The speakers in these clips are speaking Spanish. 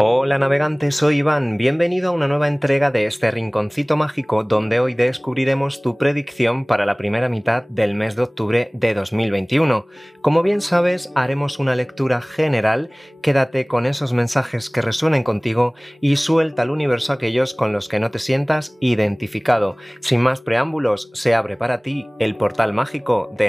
Hola navegante, soy Iván, bienvenido a una nueva entrega de este rinconcito mágico donde hoy descubriremos tu predicción para la primera mitad del mes de octubre de 2021. Como bien sabes, haremos una lectura general, quédate con esos mensajes que resuenen contigo y suelta al universo aquellos con los que no te sientas identificado. Sin más preámbulos, se abre para ti el portal mágico de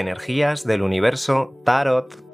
energías del universo Tarot.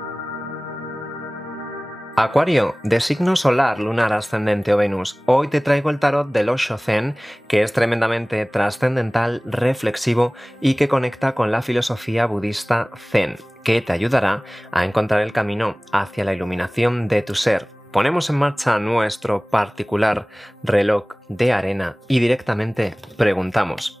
Acuario, de signo solar, lunar, ascendente o Venus, hoy te traigo el tarot del Osho Zen, que es tremendamente trascendental, reflexivo y que conecta con la filosofía budista Zen, que te ayudará a encontrar el camino hacia la iluminación de tu ser. Ponemos en marcha nuestro particular reloj de arena y directamente preguntamos.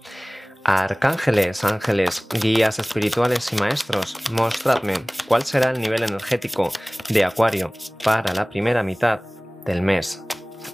Arcángeles, ángeles, guías espirituales y maestros, mostradme cuál será el nivel energético de Acuario para la primera mitad del mes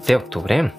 de octubre.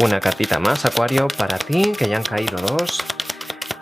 Una cartita más, Acuario, para ti, que ya han caído dos.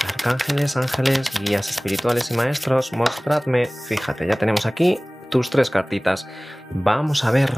Arcángeles, ángeles, guías espirituales y maestros, mostradme. Fíjate, ya tenemos aquí tus tres cartitas. Vamos a ver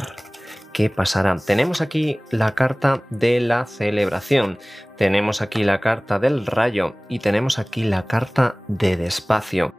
qué pasará. Tenemos aquí la carta de la celebración, tenemos aquí la carta del rayo y tenemos aquí la carta de despacio.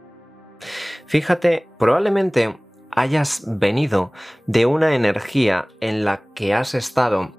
Fíjate, probablemente hayas venido de una energía en la que has estado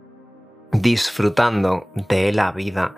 disfrutando de la vida,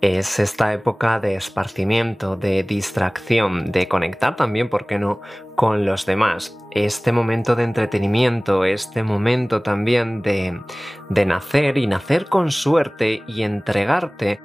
es esta época de esparcimiento, de distracción, de conectar también, ¿por qué no?, con los demás. Este momento de entretenimiento, este momento también de, de nacer y nacer con suerte y entregarte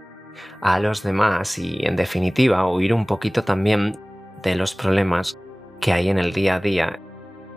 a los demás y en definitiva huir un poquito también de los problemas que hay en el día a día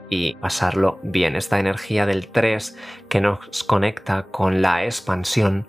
y pasarlo bien. Esta energía del 3 que nos conecta con la expansión,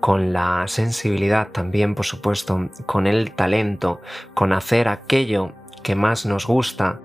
con la sensibilidad también, por supuesto, con el talento, con hacer aquello que más nos gusta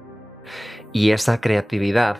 y esa creatividad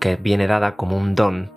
que viene dada como un don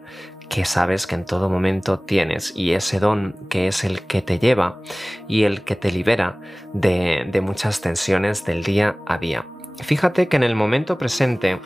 que sabes que en todo momento tienes y ese don que es el que te lleva y el que te libera de, de muchas tensiones del día a día. Fíjate que en el momento presente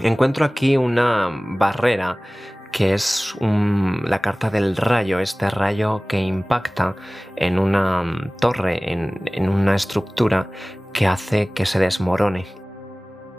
encuentro aquí una barrera que es la carta del rayo, este rayo que impacta en una torre, en, una estructura que hace que se desmorone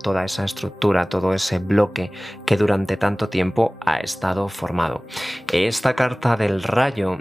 toda esa estructura, todo ese bloque que durante tanto tiempo ha estado formado. Esta carta del rayo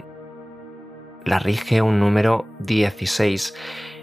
la rige un número 16.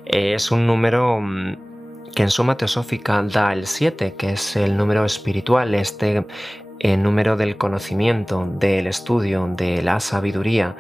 Es un número mm, que en suma teosófica da el 7, que es el número espiritual, este el número del conocimiento, del estudio, de la sabiduría,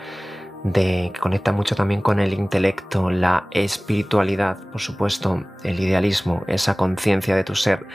de, que conecta mucho también con el intelecto, la espiritualidad, por supuesto, el idealismo, esa conciencia de tu ser.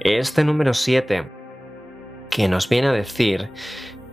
Este número 7, que nos viene a decir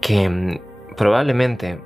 que mm, probablemente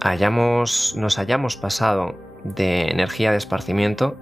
hayamos, nos hayamos pasado de energía de esparcimiento,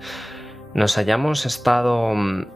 nos hayamos estado mm,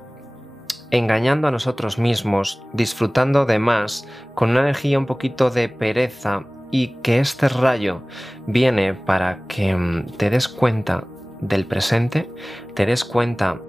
engañando a nosotros mismos, disfrutando de más, con una energía un poquito de pereza y que este rayo viene para que mm, te des cuenta del presente, te des cuenta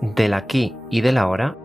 del aquí y del ahora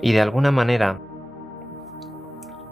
y de alguna manera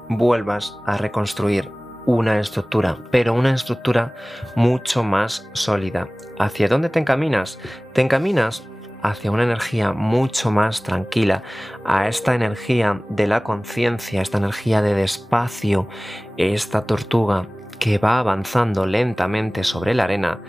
vuelvas a reconstruir una estructura, pero una estructura mucho más sólida. ¿Hacia dónde te encaminas? Te encaminas hacia una energía mucho más tranquila, a esta energía de la conciencia, esta energía de despacio, esta tortuga que va avanzando lentamente sobre la arena,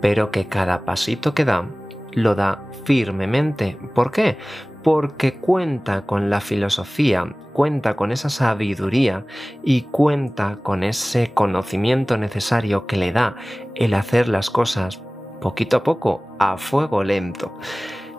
pero que cada pasito que da lo da firmemente. ¿Por qué? Porque cuenta con la filosofía, cuenta con esa sabiduría y cuenta con ese conocimiento necesario que le da el hacer las cosas poquito a poco, a fuego lento.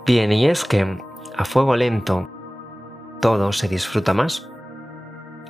Bien, y es que a fuego lento todo se disfruta más.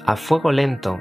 A fuego lento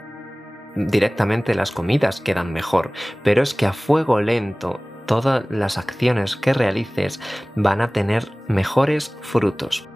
directamente las comidas quedan mejor, pero es que a fuego lento todas las acciones que realices van a tener mejores frutos.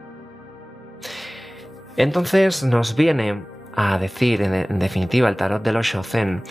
Entonces nos viene a decir en, definitiva el tarot de los Shozen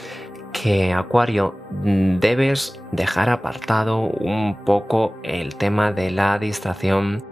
que Acuario debes dejar apartado un poco el tema de la distracción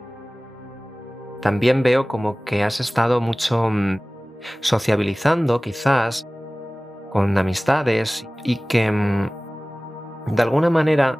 también veo como que has estado mucho mm, sociabilizando quizás con amistades y que mm, de alguna manera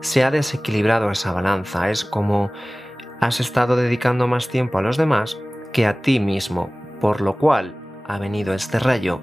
se ha desequilibrado esa balanza. Es como has estado dedicando más tiempo a los demás que a ti mismo, por lo cual ha venido este rayo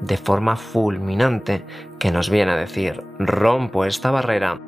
de forma fulminante que nos viene a decir, rompo esta barrera,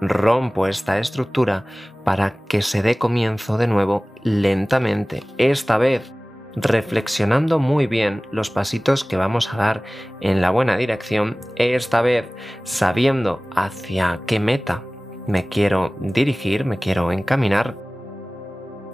rompo esta estructura para que se dé comienzo de nuevo lentamente, esta vez reflexionando muy bien los pasitos que vamos a dar en la buena dirección, esta vez sabiendo hacia qué meta me quiero dirigir, me quiero encaminar.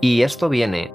Y esto viene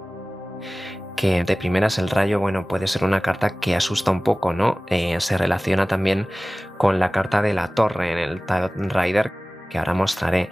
que de primeras el rayo, bueno, puede ser una carta que asusta un poco, ¿no? Eh, se relaciona también con la carta de la torre en el Tarot Rider, que ahora mostraré.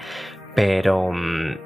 Pero mm,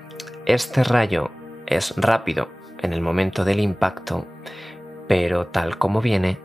este rayo es rápido en el momento del impacto, pero tal como viene,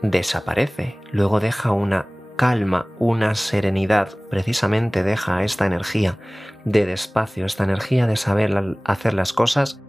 desaparece. Luego deja una calma, una serenidad, precisamente deja esta energía de despacio, esta energía de saber hacer las cosas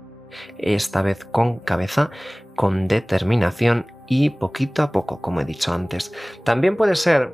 esta vez con cabeza, con determinación y poquito a poco, como he dicho antes. También puede ser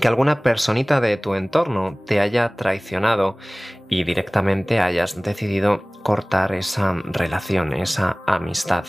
que alguna personita de tu entorno te haya traicionado y directamente hayas decidido cortar esa relación, esa amistad.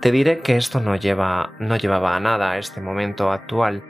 Te diré que esto no, lleva, no llevaba a nada a este momento actual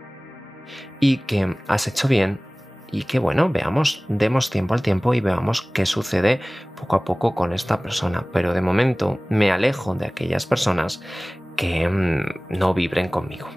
y que has hecho bien y que bueno, veamos, demos tiempo al tiempo y veamos qué sucede poco a poco con esta persona. Pero de momento me alejo de aquellas personas que mm, no vibren conmigo.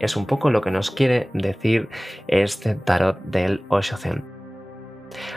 Es un poco lo que nos quiere decir este tarot del Oshozen.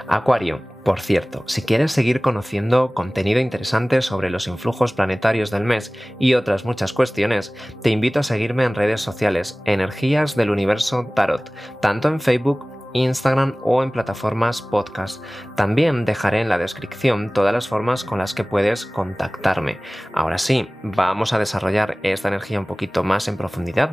Acuario, por cierto, si quieres seguir conociendo contenido interesante sobre los influjos planetarios del mes y otras muchas cuestiones, te invito a seguirme en redes sociales Energías del Universo Tarot, tanto en Facebook Instagram o en plataformas podcast. También dejaré en la descripción todas las formas con las que puedes contactarme. Ahora sí, vamos a desarrollar esta energía un poquito más en profundidad.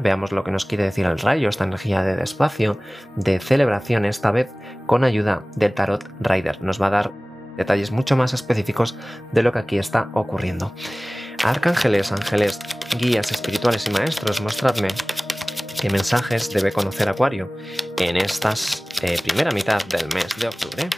Veamos lo que nos quiere decir el rayo, esta energía de despacio, de celebración, esta vez con ayuda del Tarot Rider. Nos va a dar detalles mucho más específicos de lo que aquí está ocurriendo. Arcángeles, ángeles, guías espirituales y maestros, mostradme qué mensajes debe conocer Acuario en esta eh, primera mitad del mes de octubre.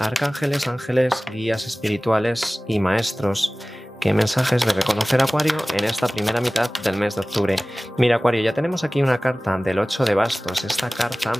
Arcángeles, ángeles, guías espirituales y maestros. ¿Qué mensajes debe conocer Acuario en esta primera mitad del mes de octubre? Mira, Acuario, ya tenemos aquí una carta del 8 de bastos. Esta carta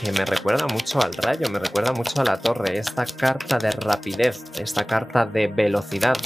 que me recuerda mucho al rayo, me recuerda mucho a la torre. Esta carta de rapidez, esta carta de velocidad,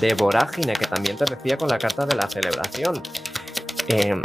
de vorágine, que también te decía con la carta de la celebración. Eh,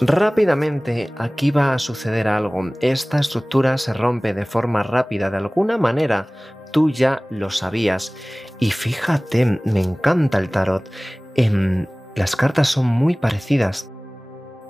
Rápidamente aquí va a suceder algo. Esta estructura se rompe de forma rápida. De alguna manera tú ya lo sabías. Y fíjate, me encanta el tarot. Em, las cartas son muy parecidas.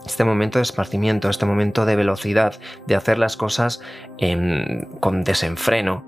Este momento de esparcimiento, este momento de velocidad, de hacer las cosas em, con desenfreno,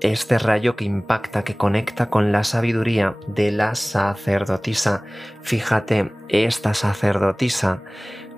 este rayo que impacta, que conecta con la sabiduría de la sacerdotisa. Fíjate, esta sacerdotisa,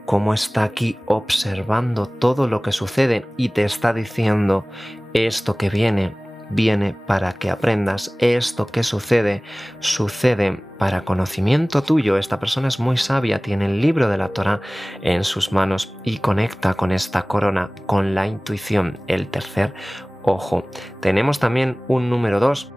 cómo está aquí observando todo lo que sucede y te está diciendo, esto que viene, viene para que aprendas, esto que sucede, sucede para conocimiento tuyo. Esta persona es muy sabia, tiene el libro de la Torah en sus manos y conecta con esta corona, con la intuición, el tercer Ojo, tenemos también un número 2.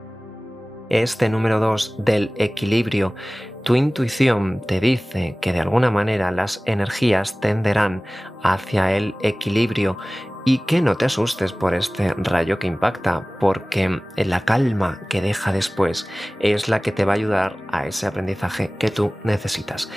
Este número 2 del equilibrio. Tu intuición te dice que de alguna manera las energías tenderán hacia el equilibrio y que no te asustes por este rayo que impacta, porque la calma que deja después es la que te va a ayudar a ese aprendizaje que tú necesitas.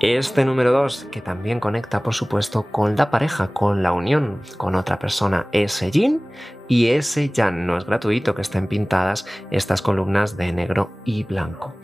Este número 2, que también conecta por supuesto con la pareja, con la unión con otra persona, ese yin y ese yang. No es gratuito que estén pintadas estas columnas de negro y blanco.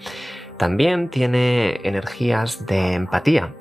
También tiene energías de empatía,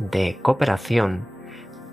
de cooperación,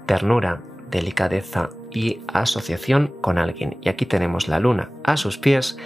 ternura, delicadeza y asociación con alguien. Y aquí tenemos la luna a sus pies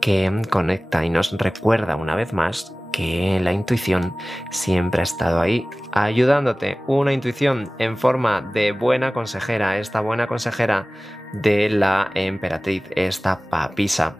que conecta y nos recuerda una vez más que la intuición siempre ha estado ahí ayudándote. Una intuición en forma de buena consejera, esta buena consejera de la emperatriz, esta papisa.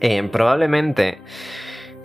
Eh, probablemente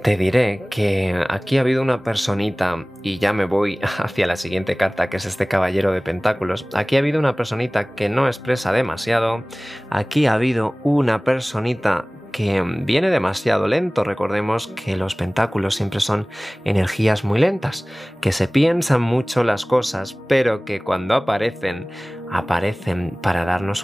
te diré que aquí ha habido una personita, y ya me voy hacia la siguiente carta, que es este caballero de pentáculos. Aquí ha habido una personita que no expresa demasiado. Aquí ha habido una personita que viene demasiado lento. Recordemos que los pentáculos siempre son energías muy lentas, que se piensan mucho las cosas, pero que cuando aparecen, aparecen para darnos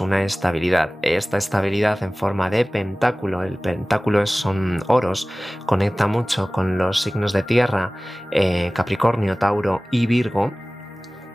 una estabilidad. Esta estabilidad en forma de pentáculo, el pentáculo son oros, conecta mucho con los signos de tierra, eh, Capricornio, Tauro y Virgo,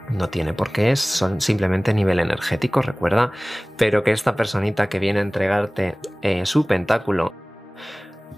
no tiene por qué, son simplemente nivel energético, recuerda, pero que esta personita que viene a entregarte eh, su pentáculo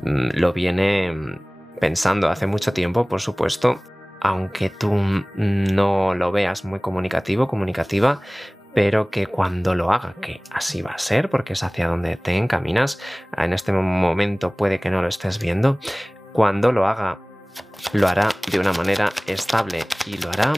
mm, lo viene mm, pensando hace mucho tiempo, por supuesto, aunque tú no lo veas muy comunicativo, comunicativa, pero que cuando lo haga, que así va a ser, porque es hacia donde te encaminas, en este momento puede que no lo estés viendo, cuando lo haga, lo hará de una manera estable y lo hará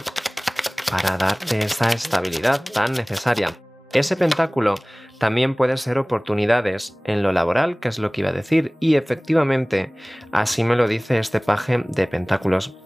para darte esa estabilidad tan necesaria. Ese pentáculo también puede ser oportunidades en lo laboral, que es lo que iba a decir, y efectivamente así me lo dice este paje de pentáculos.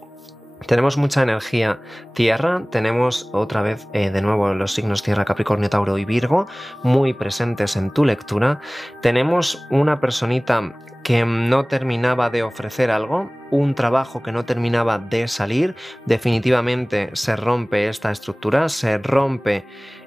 Tenemos mucha energía tierra, tenemos otra vez eh, de nuevo los signos tierra, Capricornio, Tauro y Virgo muy presentes en tu lectura. Tenemos una personita que no terminaba de ofrecer algo, un trabajo que no terminaba de salir, definitivamente se rompe esta estructura, se rompe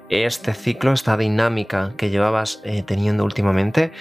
este ciclo, esta dinámica que llevabas eh, teniendo últimamente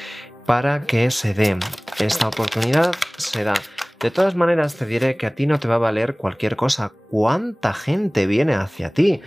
para que se dé esta oportunidad, se da. De todas maneras, te diré que a ti no te va a valer cualquier cosa. ¿Cuánta gente viene hacia ti?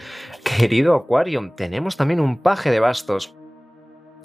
Querido Aquarium, tenemos también un paje de bastos.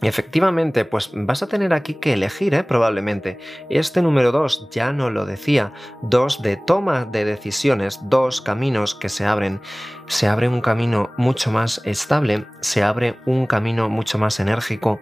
Efectivamente, pues vas a tener aquí que elegir, ¿eh? probablemente. Este número 2 ya no lo decía. Dos de toma de decisiones, dos caminos que se abren. Se abre un camino mucho más estable, se abre un camino mucho más enérgico,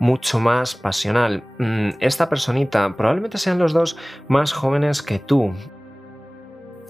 mucho más pasional. Mm, esta personita probablemente sean los dos más jóvenes que tú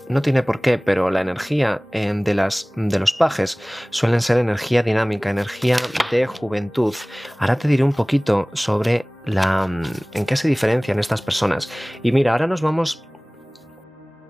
no tiene por qué, pero la energía de, las, de los pajes suelen ser energía dinámica, energía de juventud. Ahora te diré un poquito sobre la, en qué se diferencian estas personas. Y mira, ahora nos vamos...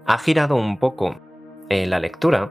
Ha girado un poco eh, la lectura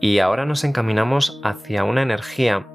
y ahora nos encaminamos hacia una energía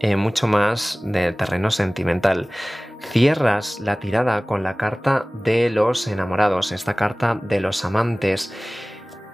eh, mucho más de terreno sentimental cierras la tirada con la carta de los enamorados, esta carta de los amantes.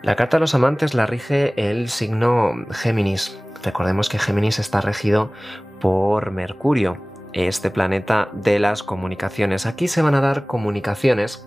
La carta de los amantes la rige el signo Géminis. Recordemos que Géminis está regido por Mercurio, este planeta de las comunicaciones. Aquí se van a dar comunicaciones.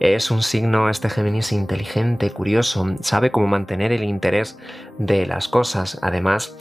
Es un signo, este Géminis, inteligente, curioso, sabe cómo mantener el interés de las cosas. Además,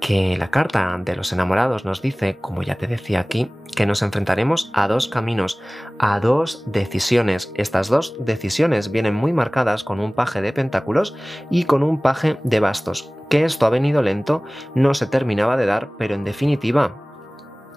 que la carta de los enamorados nos dice, como ya te decía aquí, que nos enfrentaremos a dos caminos, a dos decisiones. Estas dos decisiones vienen muy marcadas con un paje de pentáculos y con un paje de bastos. Que esto ha venido lento, no se terminaba de dar, pero en definitiva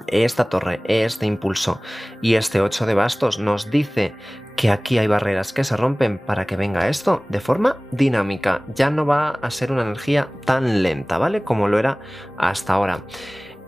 esta torre, este impulso y este 8 de bastos nos dice que aquí hay barreras que se rompen para que venga esto de forma dinámica. Ya no va a ser una energía tan lenta, ¿vale? Como lo era hasta ahora.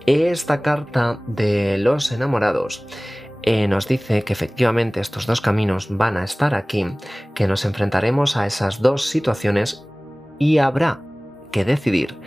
Esta carta de los enamorados eh, nos dice que efectivamente estos dos caminos van a estar aquí, que nos enfrentaremos a esas dos situaciones y habrá que decidir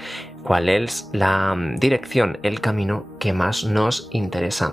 cuál es la mm, dirección, el camino que más nos interesa.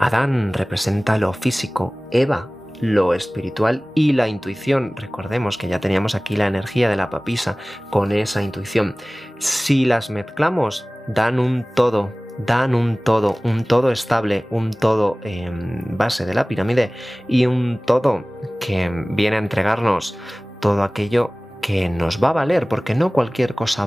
Adán representa lo físico, Eva lo espiritual y la intuición. Recordemos que ya teníamos aquí la energía de la papisa con esa intuición. Si las mezclamos, dan un todo, dan un todo, un todo estable, un todo en base de la pirámide y un todo que viene a entregarnos todo aquello que nos va a valer, porque no cualquier cosa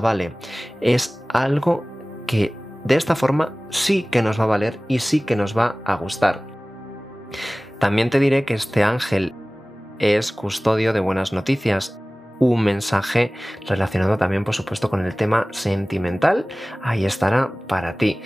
vale. Es algo que de esta forma sí que nos va a valer y sí que nos va a gustar. También te diré que este ángel es custodio de buenas noticias, un mensaje relacionado también por supuesto con el tema sentimental, ahí estará para ti.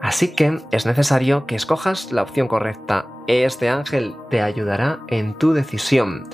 Así que es necesario que escojas la opción correcta. Este ángel te ayudará en tu decisión.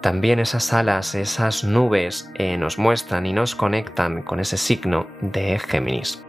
También esas alas, esas nubes eh, nos muestran y nos conectan con ese signo de Géminis,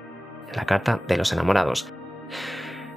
la carta de los enamorados.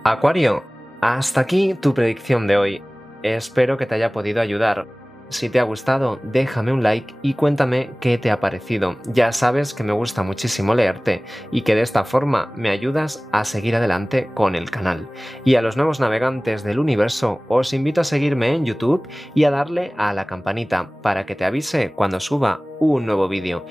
Acuario, Hasta aquí tu predicción de hoy. Espero que te haya podido ayudar. Si te ha gustado, déjame un like y cuéntame qué te ha parecido. Ya sabes que me gusta muchísimo leerte y que de esta forma me ayudas a seguir adelante con el canal. Y a los nuevos navegantes del universo os invito a seguirme en YouTube y a darle a la campanita para que te avise cuando suba un nuevo vídeo.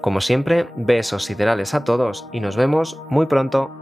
Como siempre, besos siderales a todos y nos vemos muy pronto.